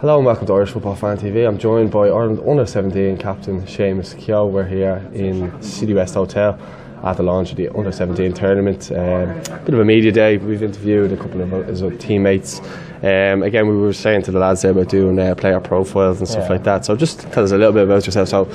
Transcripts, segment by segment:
Hello and welcome to Irish Football Fan TV. I'm joined by Ireland Under 17 captain Séamas Keogh. We're here in Citywest Hotel at the launch of the Under 17 tournament. Um, bit of a media day. We've interviewed a couple of his teammates. Um, again, we were saying to the lads there about doing uh, player profiles and stuff Yeah. like that. So just tell us a little bit about yourself. So,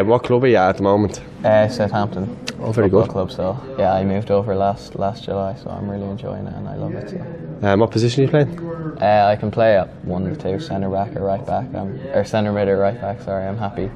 um, what club are you at at the moment? Uh, Southampton. Oh, very Football good. Club. So yeah, I moved over last last July, so I'm really enjoying it and I love it. So. Um, what position are you playing? Uh, I can play at one or two, centre back or right back. Um, or centre mid or right back. Sorry, I'm happy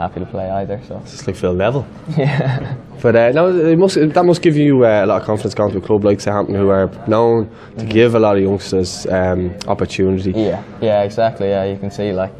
happy to play either. So It's like Phil Neville. yeah, But uh, no, it must, that must give you uh, a lot of confidence going to a club like Southampton, who are known to give a lot of youngsters um, opportunity. yeah, yeah, exactly. Yeah, you can see like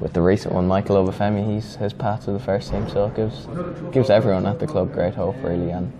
with the recent one, Michael Obafemi, he's his path to the first team, so it gives gives everyone at the club great hope really, and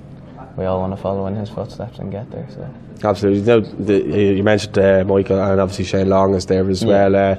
we all want to follow in his footsteps and get there. So. Absolutely. You, know, the, you mentioned uh, Michael and obviously Shane Long is there as Yeah. well. Uh,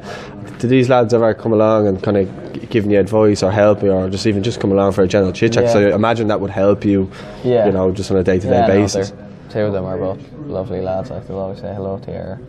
do these lads ever come along and kind of giving you advice or help you, or just even just come along for a general chit chat? Yeah. So I imagine that would help you. Yeah. You know, just on a day to day Yeah, no, basis. two of them are both lovely lads. Like they'll always say hello to you, or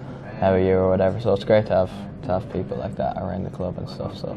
how are you, or whatever. So it's great to have to have people like that around the club and stuff. So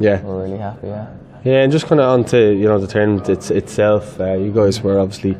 yeah. we're really happy. Yeah. Yeah, and just kind of on to you know the tournament it's, itself. Uh, you guys were obviously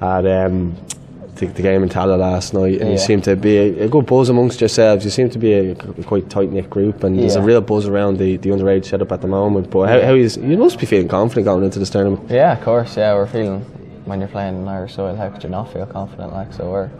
at um, the, the game in Tallaght last night, and you seem to be a, a good buzz amongst yourselves. You seem to be a, a quite tight knit group, and there's a real buzz around the, the underage setup at the moment. But how, how is you must be feeling confident going into this tournament. Yeah, of course. Yeah, we're feeling when you're playing in Irish soil. How could you not feel confident? Like so, we're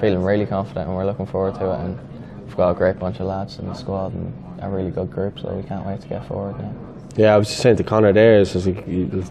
feeling really confident, and we're looking forward to it. And we've got a great bunch of lads in the squad and a really good group. So we can't wait to get forward. Yeah. Yeah, I was just saying to Connor there, it's just like the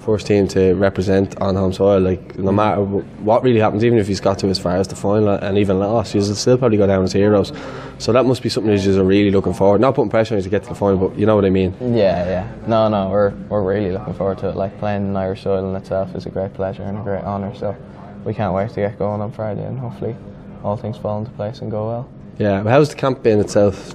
first team to represent on home soil. Like no matter what really happens, even if he's got to as far as the final and even lost, you'll still probably go down as heroes. So that must be something that you're really looking forward. Not putting pressure on you to get to the final, but you know what I mean. Yeah, yeah. No, no, we're we're really looking forward to it. Like playing in Irish soil in itself is a great pleasure and a great honour. So we can't wait to get going on Friday and hopefully all things fall into place and go well. Yeah, how's the camp been itself,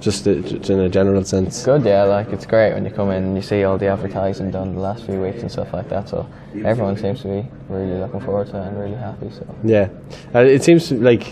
just, in a general sense? Good, yeah. Like it's great when you come in and you see all the advertising done the last few weeks and stuff like that. So everyone seems to be really looking forward to it and really happy. So Yeah, uh, it seems like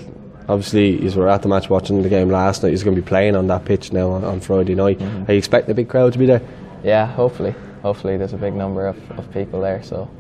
obviously you were at the match watching the game last night. He's going to be playing on that pitch now on, on Friday night. Are you expecting a big crowd to be there? yeah, hopefully, hopefully there's a big number of, of people there so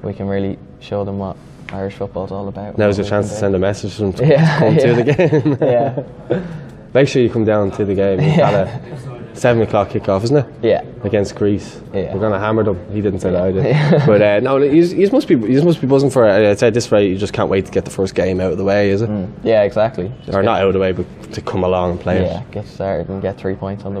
we can really show them what Irish football's all about. Now's your chance to send a message to them to Yeah, come to yeah. the game. Yeah, Make sure you come down to the game. A seven o'clock kickoff, isn't it? yeah. Against Greece. Yeah. We're gonna hammer them. He didn't say that I did. Yeah. But uh, no, you must be you must be buzzing for it. I'd say this rate, you just can't wait to get the first game out of the way, is it? Yeah, exactly. Just Or not out of the way, but to come along and play Yeah, get started and get three points on the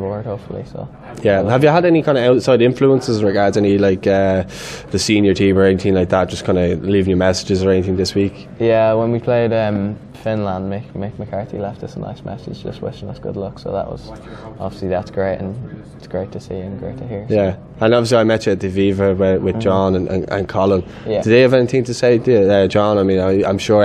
board, hopefully. So. Yeah. Have you had any kind of outside influences in regards any like uh, the senior team or anything like that? Just kind of leaving you messages or anything this week? yeah, when we played um, Finland, Mick, Mick McCarthy left us a nice message just wishing us good luck. So that was obviously that's great and it's great to see and great to hear. So, Yeah, and obviously I met you at the Viva with, with John and, and, and Colin. Mm-hmm. Yeah. Did they have anything to say to you, uh, John? I mean, I, I'm sure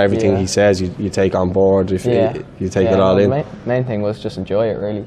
everything Yeah. he says you, you take on board if yeah. you, you take Yeah, it all no, in. The main, main thing was just enjoy it really.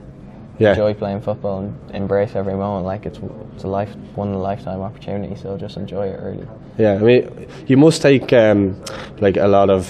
yeah, Enjoy playing football and embrace every moment. Like it's it's a life one in a lifetime opportunity. So just enjoy it really. yeah. I mean, you must take um, like a lot of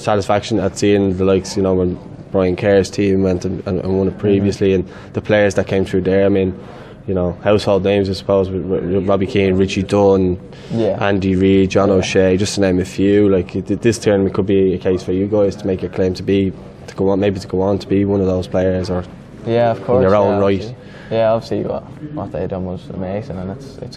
satisfaction at seeing the likes, you know, when Brian Kerr's team went and, and, and won it previously, mm-hmm. and the players that came through there. I mean. You know, household names, I suppose, with with Robbie Keane, Richie Dunne, Yeah. Andy Reid, John Yeah. O'Shea, just to name a few. Like it- this tournament could be a case for you guys to make a claim to be, to go on, maybe to go on to be one of those players, or Yeah, of course. your own yeah, right. obviously. Yeah, obviously what what they done was amazing, and it's it's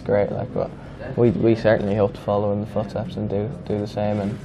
great. Like, but we we certainly hope to follow in the footsteps and do do the same, and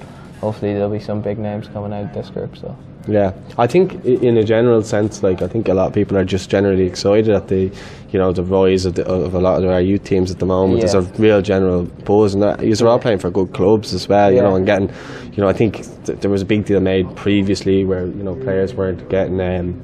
hopefully there'll be some big names coming out of this group. So Yeah, I think in a general sense, like I think a lot of people are just generally excited at the, you know, the rise of, the, of a lot of our youth teams at the moment. There's a real general buzz, and that you're all playing for good clubs as well, you Yeah. know, and getting, you know, I think th- there was a big deal made previously where you know players weren't getting, um,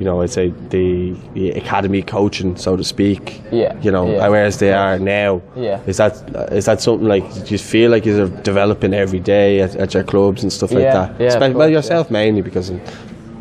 you know, I'd say the, the academy coaching, so to speak. Yeah, You know, yeah. whereas they are now. Yeah. Is that is that something like you feel like you're developing every day at, at your clubs and stuff like that? yeah, of Espe- well, course, yourself mainly because,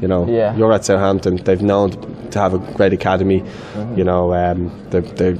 you know, Yeah. you're at Southampton. They've known to have a great academy. Mm-hmm. You know, um, they're, they're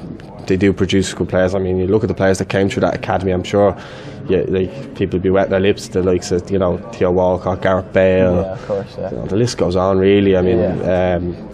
they do produce good players. I mean, you look at the players that came through that academy. I'm sure, yeah, like people be wetting their lips. The likes of you know Theo Walcott, Gareth Bale. Yeah, of course. Yeah. You know, the list goes on. Really, I mean, Yeah. um,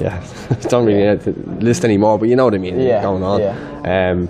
yeah, don't really need to list anymore, but you know what I mean. Yeah, going on. yeah. Um,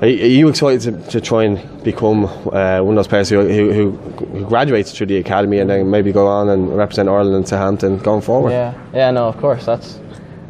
are, you excited to, to try and become uh, one of those players who, who, who who graduates through the academy and then maybe go on and represent Ireland and Southampton going forward? Yeah, yeah, no, of course. That's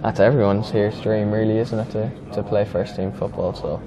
that's everyone's here's dream, really, isn't it, to, to play first team football? So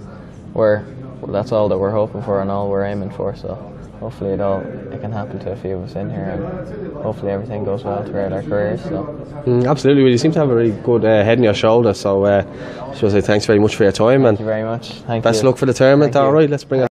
we're that's all that we're hoping for and all we're aiming for. So hopefully it all it can happen to a few of us in here, and hopefully everything goes well throughout our careers. So Mm, absolutely. Well, you seem to have a really good uh, head on your shoulder. So, uh, I should say thanks very much for your time and thank you very much. Thank best you. luck for the tournament. Thank you. All right, let's bring it.